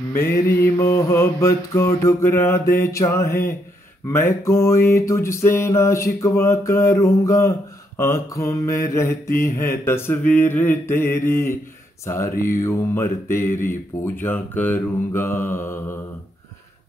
मेरी मोहब्बत को ठुकरा दे चाहे मैं कोई तुझसे ना शिकवा करूँगा। आँखों में रहती है तस्वीर तेरी, सारी उम्र तेरी पूजा करूँगा।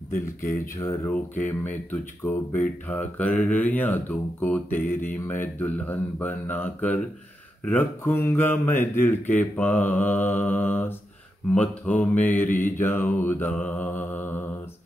दिल के झरोके में तुझको बैठा कर यादों को तेरी मैं दुल्हन बना कर रखूँगा मैं दिल के पास। हो मेरी जाओ दास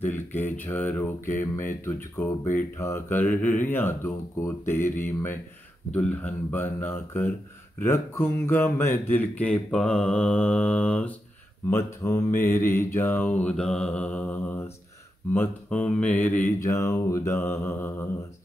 दिल के झरोके में तुझको बैठा कर, यादों को तेरी मैं दुल्हन बना कर रखूँगा मैं दिल के पास। मत हो मेरी जाओ दास मत हो मेरी जाओ दास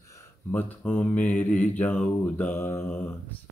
मत हो मेरी जाओ दास